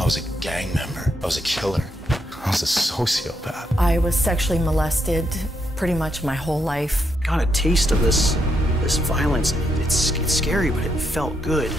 I was a gang member. I was a killer. I was a sociopath. I was sexually molested pretty much my whole life. Got a taste of this, this violence. It's, it's scary, but it felt good.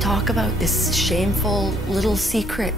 Talk about this shameful little secret.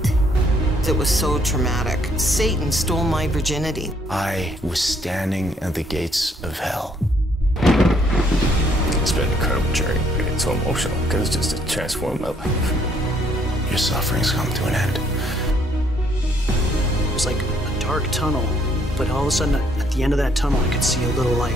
It was so traumatic. Satan stole my virginity. I was standing at the gates of hell. It's been an incredible journey. It's so emotional because it's just transformed my life. Your suffering's come to an end. It was like a dark tunnel, but all of a sudden, at the end of that tunnel, I could see a little light.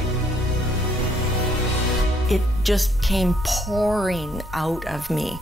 It just came pouring out of me.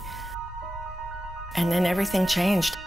And then everything changed.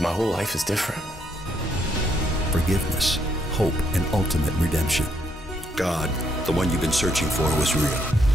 My whole life is different. Forgiveness, hope, and ultimate redemption. God, the one you've been searching for, was real.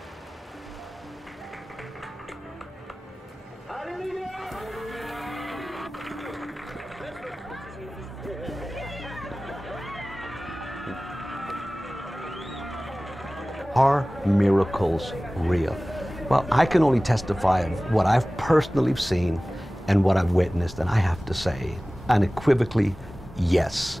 Well, I can only testify of what I've personally seen and what I've witnessed, and I have to say unequivocally, yes.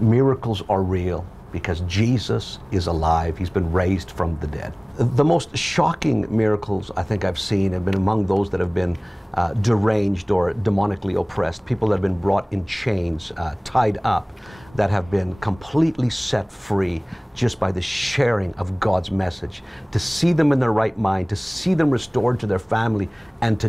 Miracles are real because Jesus is alive. He's been raised from the dead. The most shocking miracles I think I've seen have been among those that have been uh, deranged or demonically oppressed, people that have been brought in chains, uh, tied up, that have been completely set free just by the sharing of God's message. To see them in their right mind, to see them restored to their family and to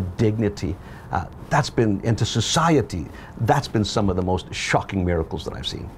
dignity. Uh, that's been, into society, that's been some of the most shocking miracles that I've seen.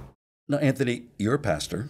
Now, Anthony, you're a pastor.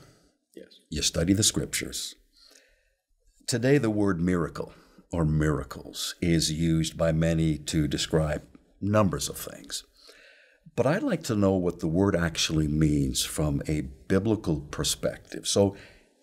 Yes. You study the scriptures. Today, the word miracle or miracles is used by many to describe numbers of things. But I'd like to know what the word actually means from a biblical perspective. So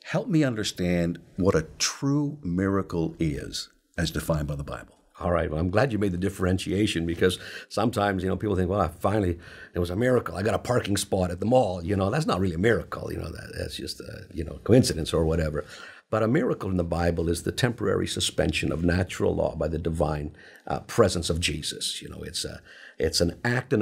help me understand what a true miracle is as defined by the Bible. All right. Well, I'm glad you made the differentiation because sometimes, you know, people think, well, I finally, it was a miracle. I got a parking spot at the mall. You know, that's not really a miracle. You know, that, that's just a, you know, coincidence or whatever. But a miracle in the Bible is the temporary suspension of natural law by the divine uh, presence of Jesus. You know, it's a, it's an act, an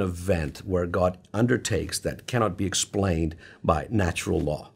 event where God undertakes that cannot be explained by natural law.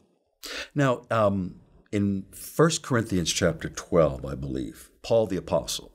Now, um, in 1 Corinthians chapter 12, I believe, Paul the Apostle,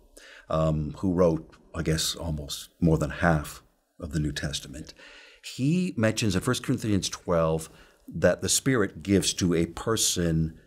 um, who wrote, I guess, almost more than half of the New Testament, he mentions in 1 Corinthians 12 that the Spirit gives to a person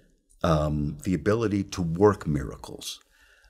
um, the ability to work miracles.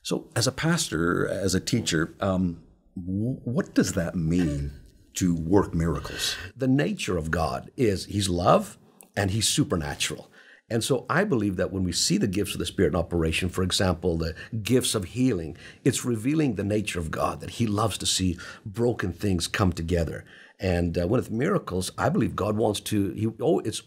So, as a pastor, as a teacher, um, what does that mean to work miracles? The nature of God is He's love and He's supernatural. And so I believe that when we see the gifts of the Spirit in operation, for example, the gifts of healing, it's revealing the nature of God, that He loves to see broken things come together. And uh, with miracles, I believe God wants to, he, oh, it's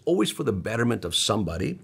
always for the betterment of somebody.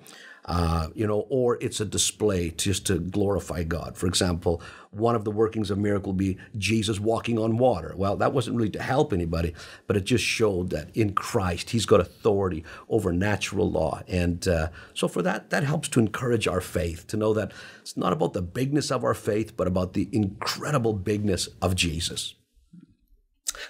Uh, you know, or it's a display just to glorify God. For example, one of the workings of miracle be Jesus walking on water. Well, that wasn't really to help anybody, but it just showed that in Christ He's got authority over natural law, and uh, so for that, that helps to encourage our faith to know that it's not about the bigness of our faith, but about the incredible bigness of Jesus.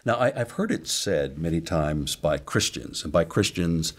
Now, I, have heard it said many times by Christians, and by Christians,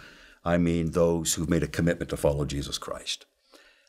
I mean those who've made a commitment to follow Jesus Christ.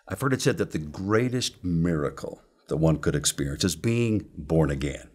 I've heard it said that the greatest miracle that one could experience is being born again.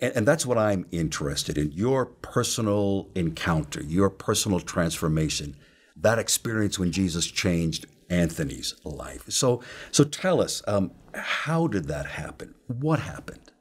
And, and that's what I'm interested in your personal encounter, your personal transformation, that experience when Jesus changed Anthony's life. So, so tell us, um, how did that happen? What happened?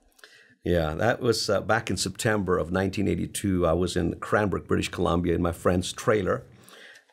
Yeah, that was uh, back in September of 1982. I was in Cranbrook, British Columbia, in my friend's trailer,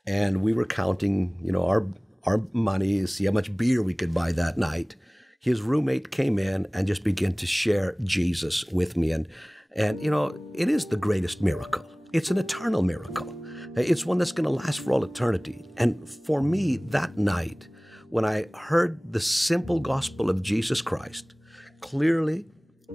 and we were counting, you know, our our money, see how much beer we could buy that night. His roommate came in and just began to share Jesus with me, and and you know, it is the greatest miracle. It's an eternal miracle. It's one that's going to last for all eternity. And for me, that night, when I heard the simple gospel of Jesus Christ clearly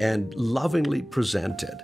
and lovingly presented,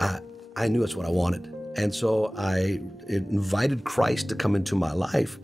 uh, I knew it's what I wanted. And so I invited Christ to come into my life.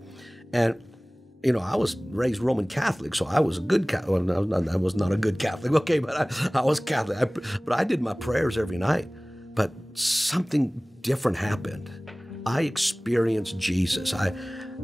And, you know, I was raised Roman Catholic, so I was a good Catholic. Well, I was not a good Catholic, okay, but I, I was Catholic. I, but I did my prayers every night. But something different happened. I experienced Jesus. I,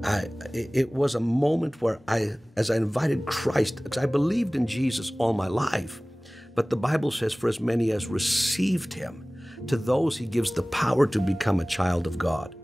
I, it was a moment where I, as I invited Christ, because I believed in Jesus all my life, but the Bible says, for as many as received him, to those he gives the power to become a child of God.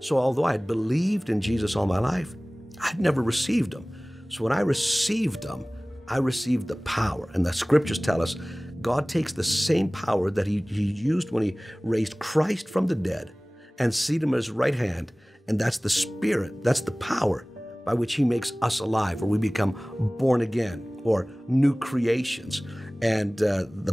So although I had believed in Jesus all my life, I'd never received him. So when I received him, I received the power. And the scriptures tell us God takes the same power that he, he used when he raised Christ from the dead and seated him at his right hand and that's the spirit, that's the power by which He makes us alive, or we become born again, or new creations. And uh, the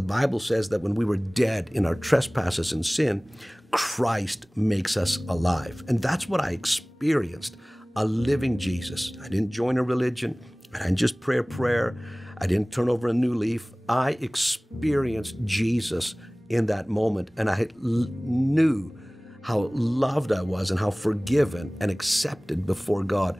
Bible says that when we were dead in our trespasses and sin, Christ makes us alive. And that's what I experienced a living Jesus. I didn't join a religion, I didn't just pray a prayer, I didn't turn over a new leaf. I experienced Jesus in that moment, and I knew how loved I was and how forgiven and accepted before God,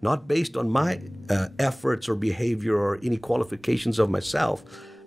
not based on my uh, efforts or behavior or any qualifications of myself,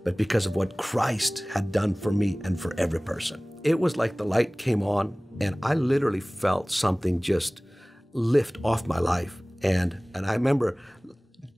but because of what Christ had done for me and for every person. It was like the light came on, and I literally felt something just lift off my life. And, and I remember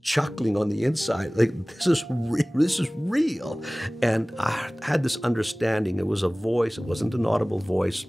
chuckling on the inside, like this is real, this is real. And I had this understanding. It was a voice, it wasn't an audible voice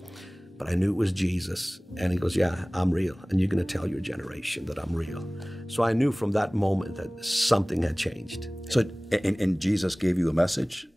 but I knew it was Jesus. And he goes, Yeah, I'm real. And you're going to tell your generation that I'm real. So I knew from that moment that something had changed. So, and, and Jesus gave you a message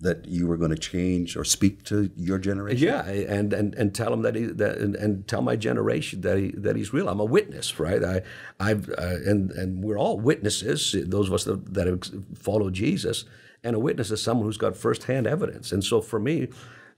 that you were going to change or speak to your generation? Yeah, and and, and tell him that he that and, and tell my generation that he that he's real. I'm a witness, right? I I've uh, and and we're all witnesses. Those of us that, that follow Jesus, and a witness is someone who's got firsthand evidence. And so for me,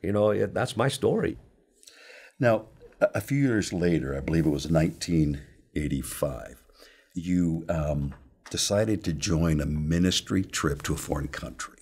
you know, that's my story. Now, a few years later, I believe it was 1985, you um, decided to join a ministry trip to a foreign country.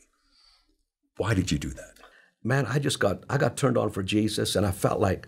Why did you do that? Man, I just got I got turned on for Jesus, and I felt like,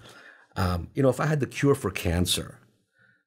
um, you know, if I had the cure for cancer,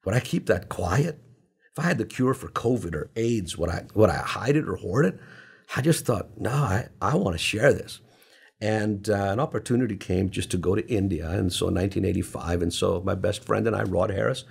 would I keep that quiet? If I had the cure for COVID or AIDS, would I would I hide it or hoard it? I just thought, no, I, I want to share this. And uh, an opportunity came just to go to India. And so in 1985, and so my best friend and I, Rod Harris,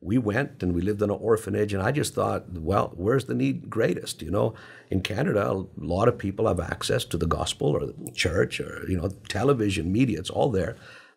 we went and we lived in an orphanage. And I just thought, well, where's the need greatest? You know, in Canada, a lot of people have access to the gospel or the church or, you know, television, media, it's all there.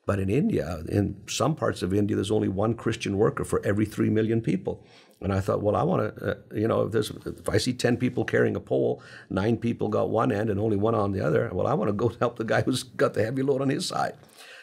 But in India, in some parts of India, there's only one Christian worker for every three million people. And I thought, well, I want to, uh, you know, if there's, if I see 10 people carrying a pole, nine people got one end and only one on the other, well, I want to go help the guy who's got the heavy load on his side.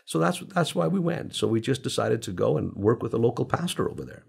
So that's, that's why we went. So we just decided to go and work with a local pastor over there.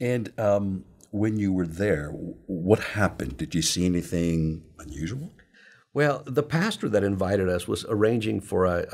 And um, when you were there, what happened? Did you see anything unusual? Well, the pastor that invited us was arranging for a,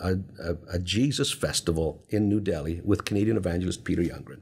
a, a, a Jesus festival in New Delhi with Canadian evangelist Peter Youngren.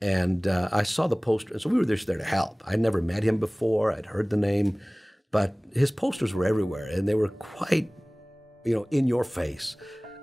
And uh, I saw the poster. and So we were just there to help. I'd never met him before. I'd heard the name, but his posters were everywhere, and they were quite, you know, in your face.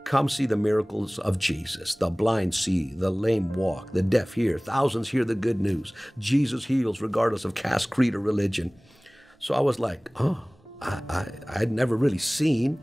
Come see the miracles of Jesus. The blind see, the lame walk, the deaf hear. Thousands hear the good news. Jesus heals regardless of caste, creed, or religion. So I was like, oh, I, I, I'd never really seen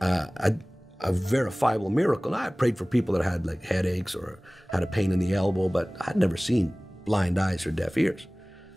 uh, a, a verifiable miracle. I prayed for people that had like headaches or had a pain in the elbow, but I'd never seen blind eyes or deaf ears.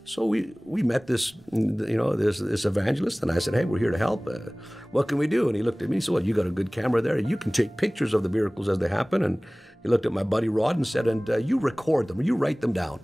So we, we met this, you know, this, this evangelist, and I said, hey, we're here to help. Uh, what can we do? And he looked at me and said, well, you got a good camera there. You can take pictures of the miracles as they happen. And he looked at my buddy Rod and said, and uh, you record them, you write them down.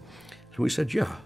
So we said, yeah,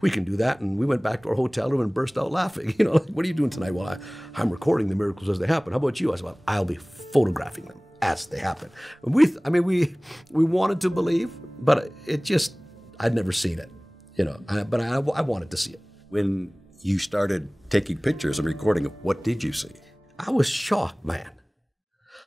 we can do that. And we went back to our hotel room and burst out laughing. You know, like, what are you doing tonight? Well, I, I'm recording the miracles as they happen. How about you? I said, well, I'll be photographing them as they happen. we, I mean, we we wanted to believe, but it just I'd never seen it, you know. I, but I, I wanted to see it. When you started taking pictures and recording what did you see? I was shocked, man.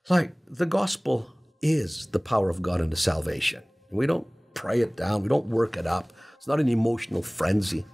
Like the gospel is the power of God into salvation. We don't pray it down. We don't work it up. It's not an emotional frenzy.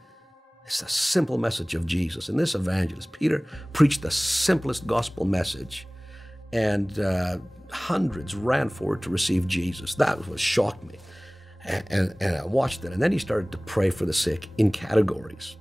It's the simple message of Jesus. And this evangelist, Peter, preached the simplest gospel message and uh, hundreds ran forward to receive Jesus. That was what shocked me. And, and, and I watched it. And then he started to pray for the sick in categories.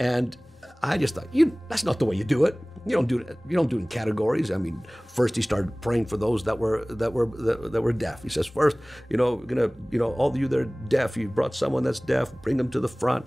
And I just thought, you that's not the way you do it. You don't do it. You don't do it in categories. I mean, first he started praying for those that were that were that, that were deaf. He says, first, you know, gonna, you know, all of you that are deaf, you brought someone that's deaf, bring them to the front.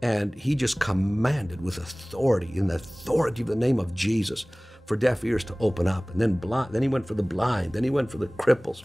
And he just commanded with authority, in the authority of the name of Jesus, for deaf ears to open up. And then blind, then he went for the blind, then he went for the cripples.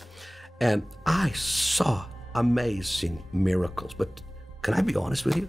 And I saw amazing miracles. But can I be honest with you?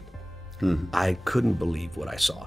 Mm-hmm. I couldn't believe what I saw.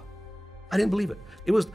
I didn't believe it. It was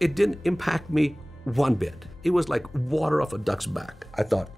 it didn't impact me one bit. It was like water off a duck's back. I thought,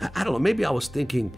I I don't know, maybe I was thinking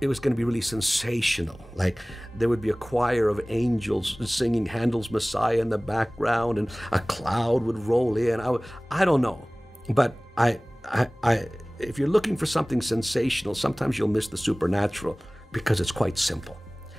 it was going to be really sensational. Like there would be a choir of angels singing Handel's Messiah in the background and a cloud would roll in. I, I don't know. But I, I, I, if you're looking for something sensational, sometimes you'll miss the supernatural because it's quite simple.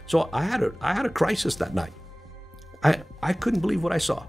So I had a, I had a crisis that night. I, I couldn't believe what I saw.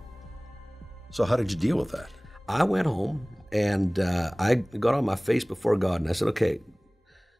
So, how did you deal with that? I went home and uh, I got on my face before God and I said, okay,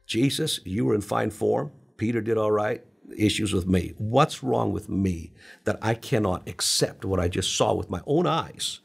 Jesus, you were in fine form. Peter did all right. Issues with me. What's wrong with me that I cannot accept what I just saw with my own eyes?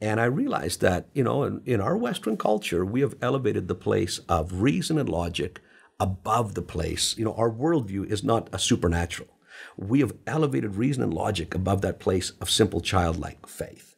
And I realized that, you know, in, in our Western culture, we have elevated the place of reason and logic above the place. You know, our worldview is not a supernatural. We have elevated reason and logic above that place of simple childlike faith.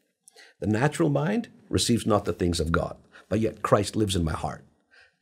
The natural mind receives not the things of God, but yet Christ lives in my heart.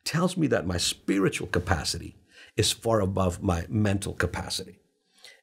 Tells me that my spiritual capacity is far above my mental capacity.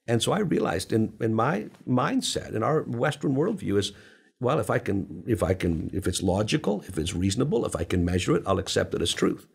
And so I realized in, in my mindset, in our Western worldview, is well, if I can, if I can, if it's logical, if it's reasonable, if I can measure it, I'll accept it as truth.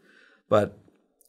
But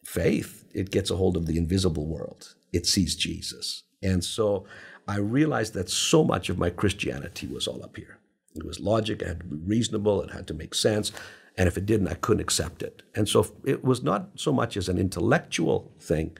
faith, it gets a hold of the invisible world. It sees Jesus. And so I realized that so much of my Christianity was all up here. It was logic, it had to be reasonable, it had to make sense. And if it didn't, I couldn't accept it. And so it was not so much as an intellectual thing,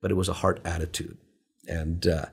but it was a heart attitude. And uh,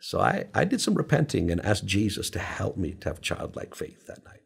so I, I did some repenting and asked Jesus to help me to have childlike faith that night.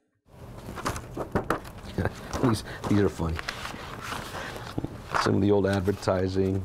these, these are funny. Some of the old advertising.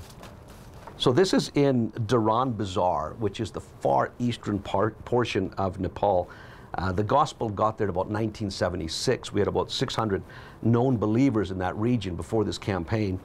So this is in Dharan Bazaar, which is the far eastern part, portion of Nepal. Uh, the gospel got there about 1976. We had about 600 known believers in that region before this campaign.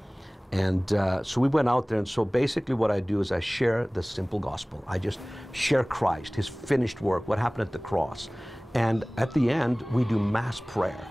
And uh, so we went out there, and so basically what I do is I share the simple gospel. I just share Christ, His finished work, what happened at the cross. And at the end, we do mass prayer.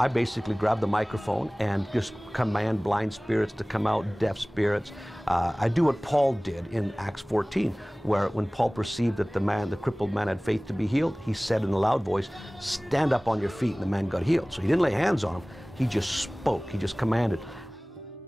I basically grab the microphone and just command blind spirits to come out, deaf spirits. Uh, I do what Paul did in Acts 14, where when Paul perceived that the man, the crippled man, had faith to be healed, he said in a loud voice, Stand up on your feet, and the man got healed. So he didn't lay hands on him, he just spoke, he just commanded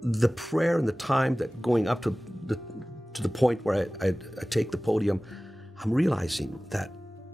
the prayer and the time that going up to the to the point where I, I, I take the podium, I'm realizing that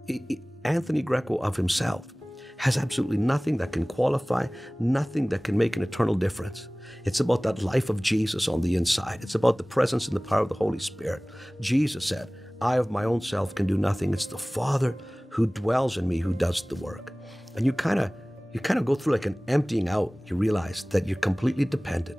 i i Anthony Greco of himself has absolutely nothing that can qualify, nothing that can make an eternal difference. It's about that life of Jesus on the inside. It's about the presence and the power of the Holy Spirit. Jesus said, I of my own self can do nothing. It's the Father who dwells in me who does the work. And you kind of you kind of go through like an emptying out. You realize that you're completely dependent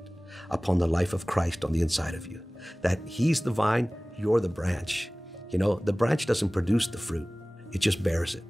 upon the life of Christ on the inside of you. That He's the vine, you're the branch. You know, the branch doesn't produce the fruit, it just bears it.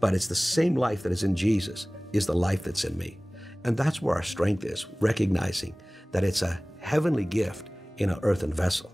But it's the same life that is in Jesus, is the life that's in me. And that's where our strength is, recognizing that it's a heavenly gift in an earthen vessel.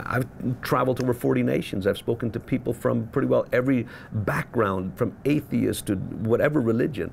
I've traveled to over 40 nations. I've spoken to people from pretty well every background, from atheist to whatever religion.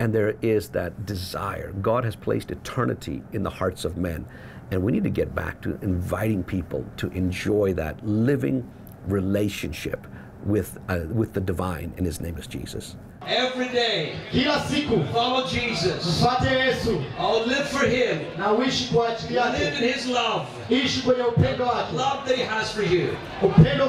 And there is that desire. God has placed eternity in the hearts of men. And we need to get back to inviting people to enjoy that living relationship with, uh, with the divine, and his name is Jesus. Every day, kila siku follow Jesus. mfuate Yesu I'll live for Him. na uishi kwa ajili Live in His love. ishi kwenye upendo wake, Love that He has for you. upendo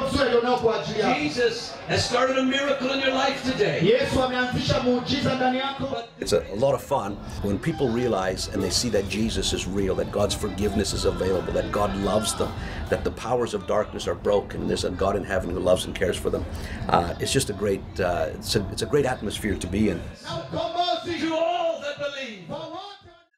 mzuri alionao kwa ajili yake. Jesus has started a miracle in your life today. Yesu ameanzisha muujiza ndani yako. It's a, a lot of fun when people realize and they see that Jesus is real, that God's forgiveness is available, that God loves them, that the powers of darkness are broken, and there's a God in heaven who loves and cares for them. Uh, it's just a great, uh, it's, a, it's a great atmosphere to be in. Na ukombozi To all that believe.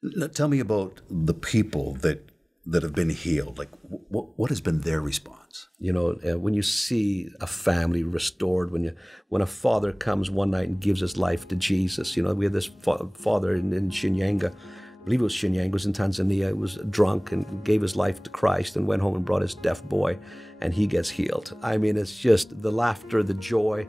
Now, tell me about the people that that have been healed. Like, what what has been their response? You know, uh, when you see a family restored, when you when a father comes one night and gives his life to Jesus, you know, we had this fa- father in, in Shinyanga, I believe it was Shinyanga, it was in Tanzania, He was drunk and gave his life to Christ and went home and brought his deaf boy, and he gets healed. I mean, it's just the laughter, the joy,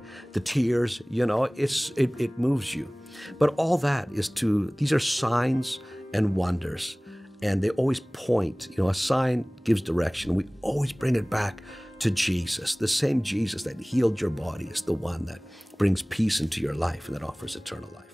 the tears. You know, it's it, it moves you. But all that is to these are signs and wonders and they always point. You know, a sign gives direction. We always bring it back to Jesus. The same Jesus that healed your body is the one that brings peace into your life and that offers eternal life.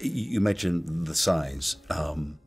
You mentioned the signs. Um,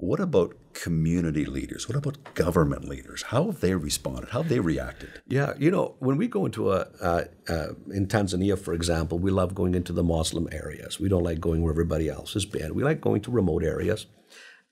what about community leaders? What about government leaders? How have they responded? How have they reacted? Yeah, you know, when we go into a, uh, uh, in Tanzania, for example, we love going into the Muslim areas. We don't like going where everybody else has been. We like going to remote areas.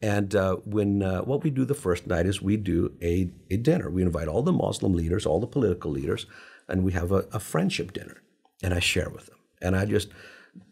And uh, when uh, what we do the first night is we do a, a dinner. We invite all the Muslim leaders, all the political leaders, and we have a, a friendship dinner. And I share with them. And I just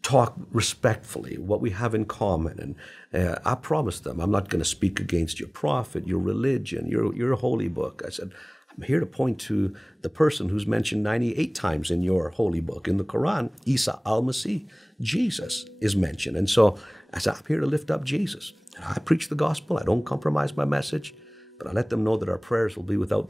talk respectfully what we have in common. And uh, I promise them I'm not going to speak against your prophet, your religion, your, your holy book. I said, I'm here to point to the person who's mentioned 98 times in your holy book. In the Quran, Isa al Masih, Jesus, is mentioned. And so I said, I'm here to lift up Jesus. And I preach the gospel. I don't compromise my message, but I let them know that our prayers will be without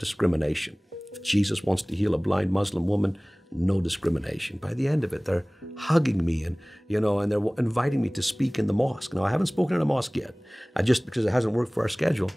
discrimination. If Jesus wants to heal a blind Muslim woman, no discrimination. By the end of it, they're hugging me and you know, and they're inviting me to speak in the mosque. Now, I haven't spoken in a mosque yet, I just because it hasn't worked for our schedule.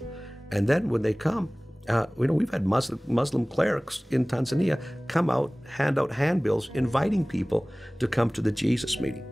And then when they come, uh, you know, we've had Muslim, Muslim clerics in Tanzania come out, hand out handbills, inviting people to come to the Jesus meeting.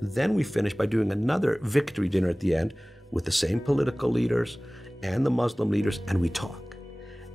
Then we finish by doing another victory dinner at the end with the same political leaders and the Muslim leaders, and we talk.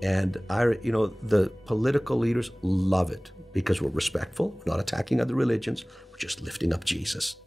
And I, you know, the political leaders love it because we're respectful, we're not attacking other religions, we're just lifting up Jesus.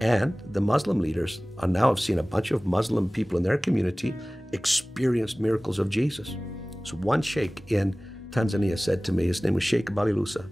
And the Muslim leaders are now have seen a bunch of Muslim people in their community experience miracles of Jesus. So one sheikh in Tanzania said to me, his name was Sheikh Balilusa.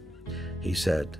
He said,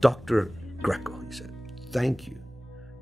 Dr. Greco, he said, thank you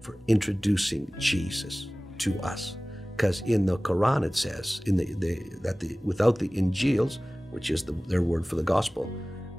for introducing Jesus to us. Because in the Quran it says in the, the, that the, without the Injils, which is the, their word for the gospel,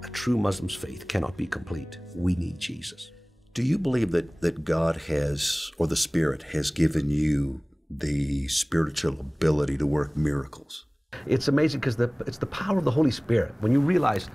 a true Muslim's faith cannot be complete. We need Jesus. Do you believe that, that God has, or the Spirit has given you the spiritual ability to work miracles? It's amazing because it's the power of the Holy Spirit. When you realize,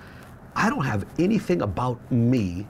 I don't have anything about me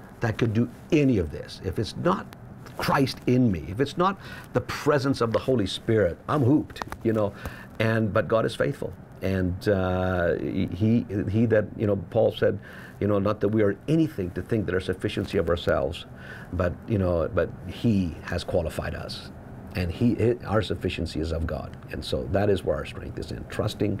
that could do any of this. If it's not Christ in me, if it's not the presence of the Holy Spirit, I'm hooped, you know. And but God is faithful, and uh, he he that you know Paul said, you know, not that we are anything to think that our sufficiency of ourselves, but you know, but He has qualified us, and He our sufficiency is of God, and so that is where our strength is in trusting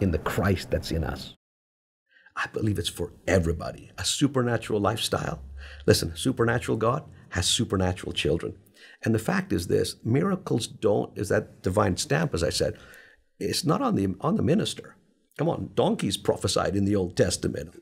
in the Christ that's in us. I believe it's for everybody. A supernatural lifestyle. Listen, supernatural God has supernatural children. And the fact is this miracles don't, is that divine stamp, as I said, it's not on the, on the minister. Come on, donkeys prophesied in the Old Testament.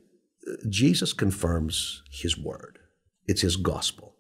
Jesus confirms his word, it's his gospel.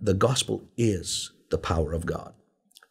The gospel is the power of God.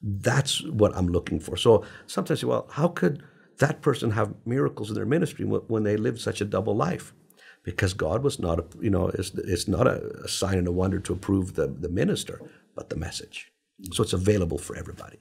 That's what I'm looking for. So sometimes, you say, well, how could that person have miracles in their ministry when they lived such a double life? because God was not, a, you know, it's, it's not a, a sign and a wonder to approve the, the minister, but the message. So it's available for everybody.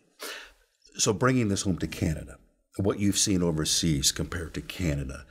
So bringing this home to Canada, what you've seen overseas compared to Canada,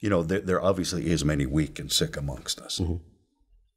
you know, there, there obviously is many weak and sick amongst us. Mm-hmm.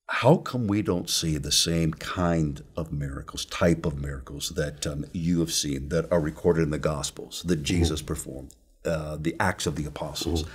How come we don't see the same kind of miracles, type of miracles that um, you have seen that are recorded in the Gospels that Jesus mm-hmm. performed, uh, the Acts of the Apostles? Mm-hmm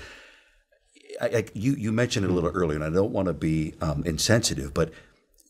I, I, you you mentioned it a little earlier, and I don't want to be um, insensitive, but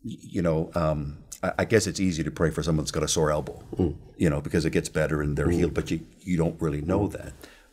you know, um, I, guess it's easy to pray for someone that's got a sore elbow, mm. you know, because it gets better and they're mm. healed, but you you don't really know that.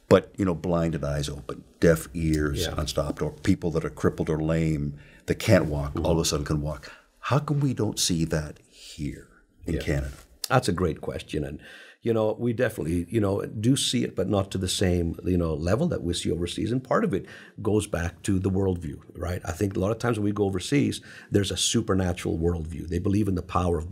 But you know, blinded eyes open, deaf ears yeah. unstopped, or people that are crippled or lame that can't walk mm. all of a sudden can walk. How come we don't see that here in yeah. Canada? That's a great question, and you know, we definitely, you know, do see it, but not to the same, you know, level that we see overseas. And part of it goes back to the worldview, right? I think a lot of times when we go overseas, there's a supernatural worldview. They believe in the power of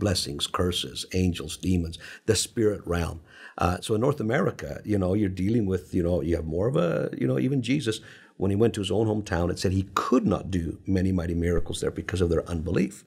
blessings, curses, angels, demons, the spirit realm. Uh, so in North America, you know, you're dealing with, you know, you have more of a, you know, even Jesus, when he went to his own hometown, it said he could not do many mighty miracles there because of their unbelief.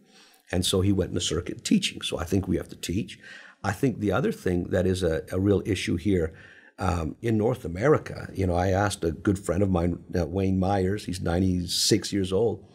And so he went in the circuit teaching. So I think we have to teach. I think the other thing that is a, a real issue here um, in North America, you know, I asked a good friend of mine, uh, Wayne Myers, he's 96 years old.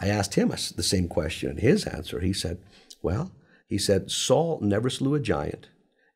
I asked him the same question, and his answer, he said, well, he said, Saul never slew a giant,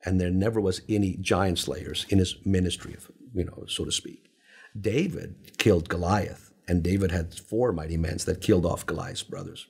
and there never was any giant slayers in his ministry, of, you know, so to speak. David killed Goliath, and David had four mighty men that killed off Goliath's brothers.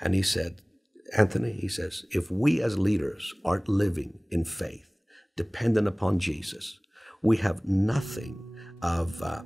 And he said, Anthony, he says, if we as leaders aren't living in faith, dependent upon Jesus, we have nothing of uh,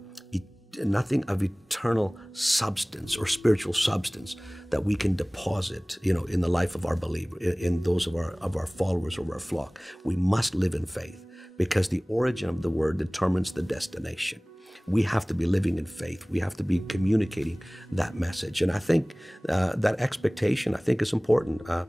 nothing of eternal substance or spiritual substance that we can deposit, you know, in the life of our believer, in, in those of our of our followers or our flock. We must live in faith because the origin of the word determines the destination we have to be living in faith. We have to be communicating that message. And I think uh, that expectation, I think, is important. Uh,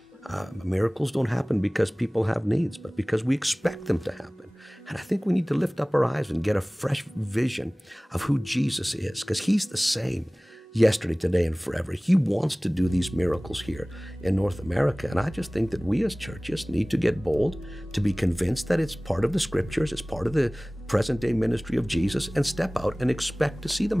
uh, miracles don't happen because people have needs, but because we expect them to happen. And I think we need to lift up our eyes and get a fresh vision of who Jesus is, because He's the same yesterday, today, and forever. He wants to do these miracles here in North America. And I just think that we as churches need to get bold, to be convinced that it's part of the scriptures, it's part of the present day ministry of Jesus, and step out and expect to see them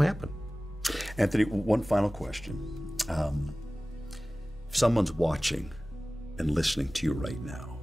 happen. Anthony, one final question. Um, if someone's watching and listening to you right now,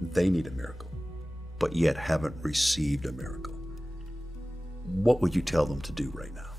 they need a miracle, but yet haven't received a miracle. What would you tell them to do right now?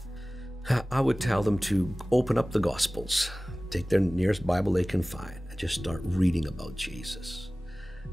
I would tell them to open up the Gospels, take their nearest Bible they can find, and just start reading about Jesus,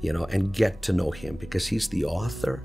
you know, and get to know Him because He's the author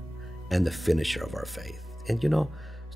and the finisher of our faith. And, you know,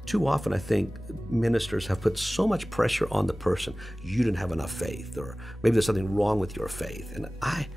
too often I think ministers have put so much pressure on the person, you didn't have enough faith, or maybe there's something wrong with your faith. And I,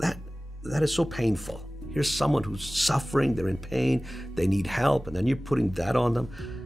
that, that is so painful. Here's someone who's suffering, they're in pain, they need help, and then you're putting that on them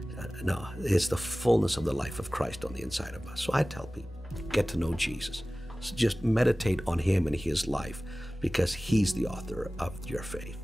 no, it's the fullness of the life of Christ on the inside of us. So I tell people, get to know Jesus. So just meditate on him and his life because he's the author of your faith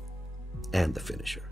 and the finisher.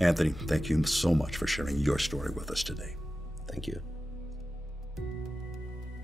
Anthony, thank you so much for sharing your story with us today. Thank you.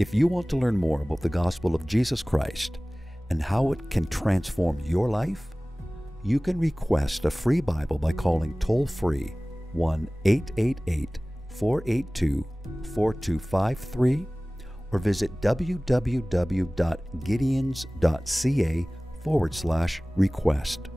If you want to learn more about the gospel of Jesus Christ and how it can transform your life, you can request a free Bible by calling toll free 1 888 482 4253 or visit www.gideons.ca forward slash request.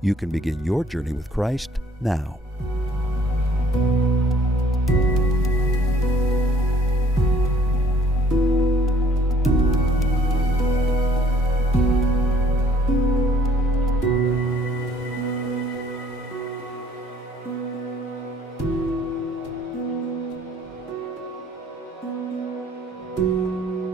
You can begin your journey with Christ now.